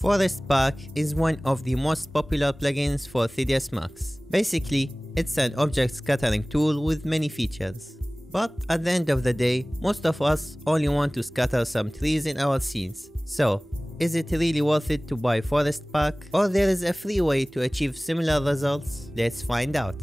Forest Pack is one of the most popular plugins for 3ds Max. Basically, it's an object scattering tool with many features. But at the end of the day, most of us only want to scatter some trees in our scenes. So, is it really worth it to buy Forest Pack? Or there is a free way to achieve similar results? Let's find out.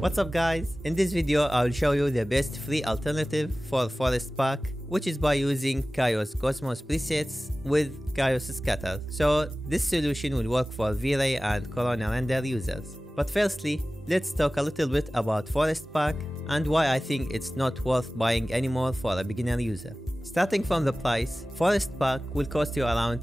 What's up guys? In this video I'll show you the best free alternative for Forest Pack which is by using Chaos Cosmos presets with Chaos Scatter. So this solution will work for V-Ray and Corona Render users. But firstly, let's talk a little bit about Forest Pack and why I think it's not worth buying anymore for a beginner user. Starting from the price, Forest Pack will cost you around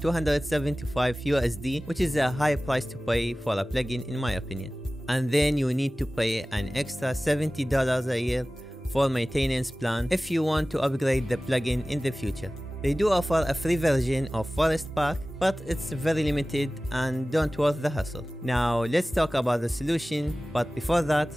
275 USD which is a high price to pay for a plugin in my opinion. And then you need to pay an extra $70 a year for maintenance plan if you want to upgrade the plugin in the future. They do offer a free version of Forest Pack, but it's very limited and don't worth the hassle. Now let's talk about the solution, but before that,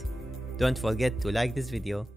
don't forget to like this video.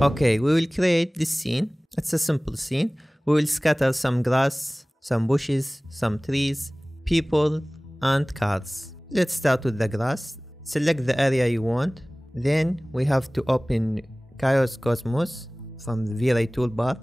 Okay, we will create this scene. It's a simple scene. We will scatter some grass, some bushes, some trees, people, and cars. Let's start with the grass. Select the area you want. Then we have to open Chaos Cosmos from the V-Ray toolbar.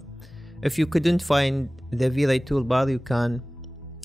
If you couldn't find the V-Ray toolbar, you can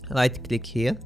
right click here,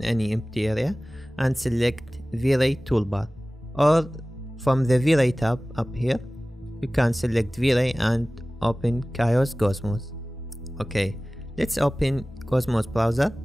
any empty area, and select V-Ray toolbar. Or from the V-Ray tab up here, you can select V-Ray and open Chaos Cosmos. Okay, let's open Cosmos browser.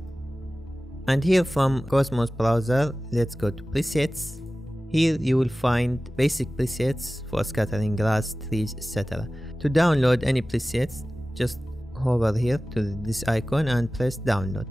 And here from Cosmos browser, let's go to presets here you will find basic presets for scattering grass, trees, etc. To download any presets, just hover here to this icon and press download.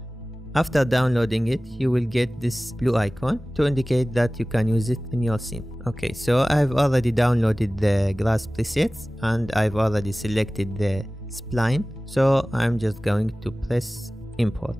After downloading it, you will get this blue icon to indicate that you can use it in your scene. Okay, so I've already downloaded the glass presets and I've already selected the spline. So I'm just going to press import.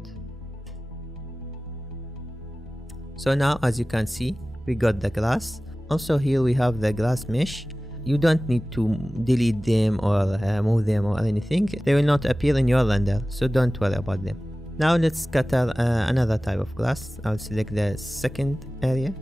So now as you can see, we got the glass. also here we have the glass mesh you don't need to delete them or uh, move them or anything they will not appear in your render so don't worry about them now let's scatter uh, another type of glass. I'll select the second area.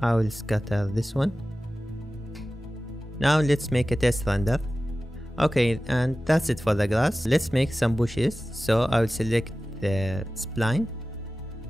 I will scatter this one. Now let's make a test render. Okay and that's it for the glass. Let's make some bushes. So i will select the spline.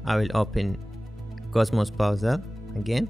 I will open Cosmos browser again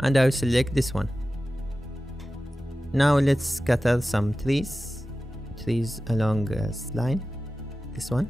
and I will select this one. Now let's scatter some trees, trees along this line, this one.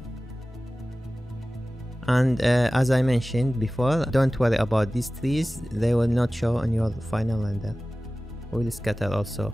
And uh, as I mentioned before, don't worry about these trees, they will not show on your final render. We'll scatter also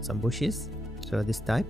some bushes, so this type.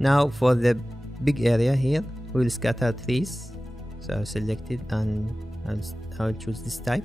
Now for the big area here, we'll scatter trees. So I'll select it and I'll I'll choose this type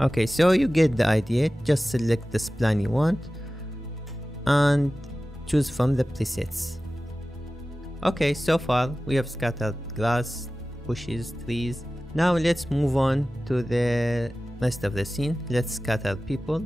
okay so you get the idea just select the spline you want and choose from the presets okay so far we have scattered grass bushes trees. Now let's move on to the rest of the scene. Let's scatter people.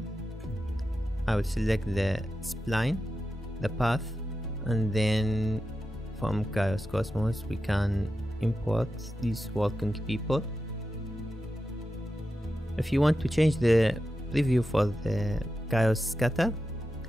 I will select the spline the path and then from Chaos Cosmos we can import these walking people. If you want to change the preview for the Chaos scatter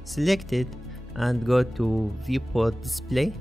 select it and go to viewport display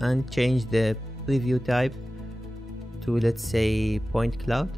and change the preview type to let's say point cloud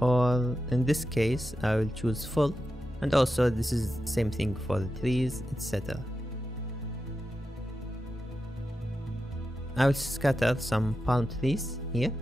or in this case I will choose full and also this is the same thing for the trees etc I will scatter some palm trees here.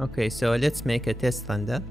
Okay, so let's make a test render.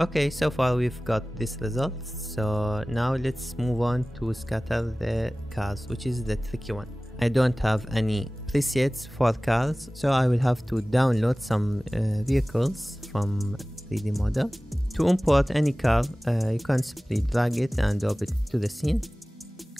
Okay, so far we've got this result. So now let's move on to scatter the cars, which is the tricky one. I don't have any presets for cars, so I will have to download some uh, vehicles from 3D model. To import any car, uh, you can simply drag it and drop it to the scene.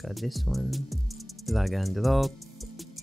Got this one, drag and drop.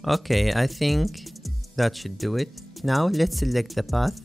Okay, I think that should do it. Now let's select the path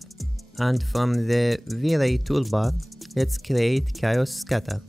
and from the V-Ray toolbar, let's create Chaos Scatter.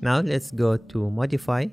Now let's go to modify.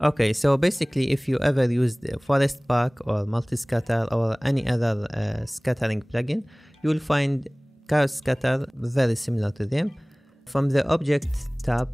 Okay, so basically if you ever use the forest pack or multi-scatter or any other uh, scattering plugin, you will find chaos scatter very similar to them. From the object tab,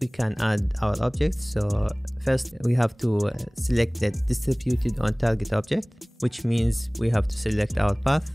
we can add our objects. So first we have to uh, select the distributed on target object, which means we have to select our path.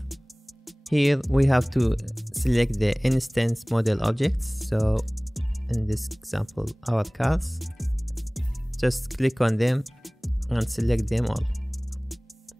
Here we have to select the instance model objects. So in this example, our cars. Just click on them and select them all.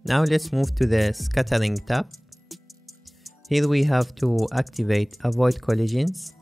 Now let's move to the scattering tab. Here we have to activate avoid collisions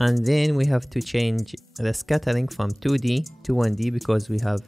and then we have to change the scattering from 2D to 1D because we have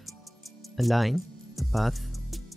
a line, a path.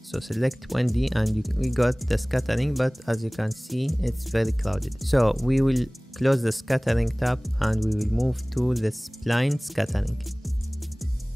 So select 1D and you, we got the scattering but as you can see it's very crowded. So we will close the scattering tab and we will move to the spline scattering.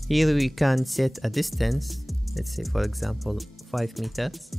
Here we can set a distance, let's say for example 5 meters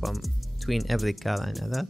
from between every car and other.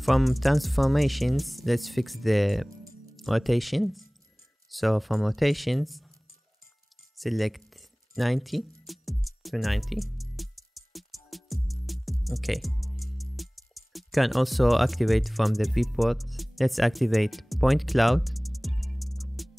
From transformations, let's fix the rotations so from rotations select 90 to 90 okay. Can also activate from the viewport. Let's activate point cloud.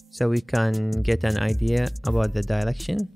So we can get an idea about the direction.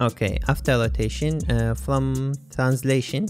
Okay after rotation uh, from translation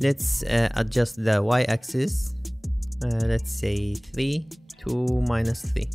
let's uh, adjust the y-axis. Uh, let's say 3 2 minus 3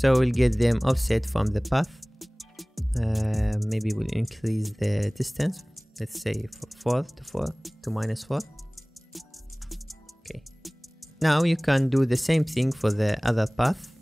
so we'll get them offset from the path. Uh, maybe we'll increase the distance. Let's say 4 to 4 to minus 4 okay. Now you can do the same thing for the other path.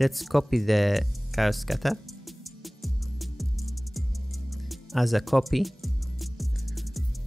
Let's copy the chaos scatter. As a copy.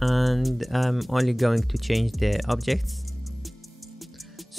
And I'm only going to change the objects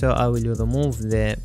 so I will remove the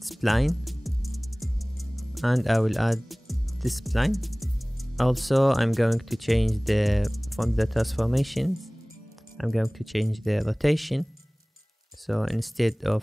spline and I will add this spline. Also I'm going to change the from the transformations I'm going to change the rotation. So instead of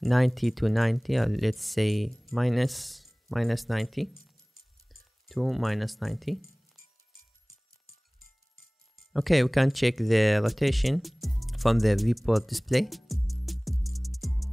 90 to 90 uh, let's say minus minus 90 to minus 90 okay we can check the rotation from the viewport display.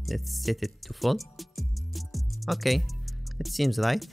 Let's set it to full. Okay it seems right.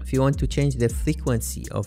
If you want to change the frequency of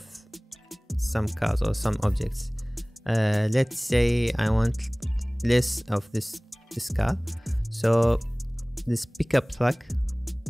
some cars or some objects uh, let's say I want less of this this car. So this pickup truck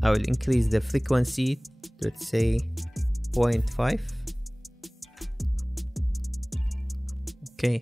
I will increase the frequency let's say 0.5 okay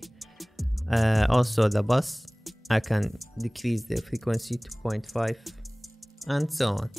uh, also the bus I can decrease the frequency to 0.5 and so on.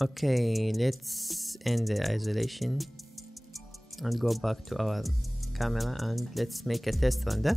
Okay let's end the isolation and go back to our camera and let's make a test render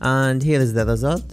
and here is the result.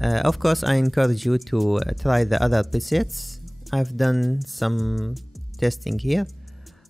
Uh, of course I encourage you to uh, try the other presets. I've done some testing here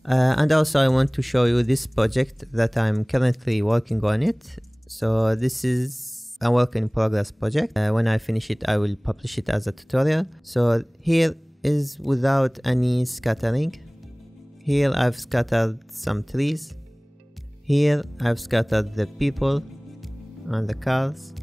uh, and also I want to show you this project that I'm currently working on it. So this is a work in progress project. Uh, when I finish it I will publish it as a tutorial. So here is without any scattering. Here I've scattered some trees. Here I've scattered the people and the cars.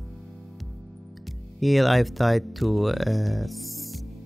Here I've tried to uh,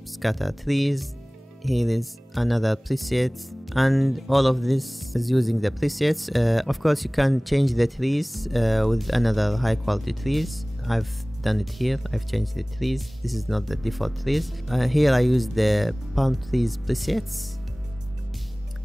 scatter trees here is another preset and all of this is using the presets uh, of course you can change the trees uh, with another high quality trees. I've done it here. I've changed the trees. This is not the default trees. Uh, here I use the palm trees presets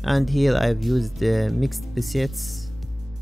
and here I've used the mixed presets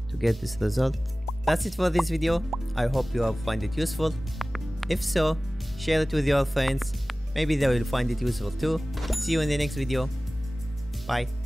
to get this result. That's it for this video. I hope you have found it useful. If so share it with your friends maybe they will find it useful too. See you in the next video. Bye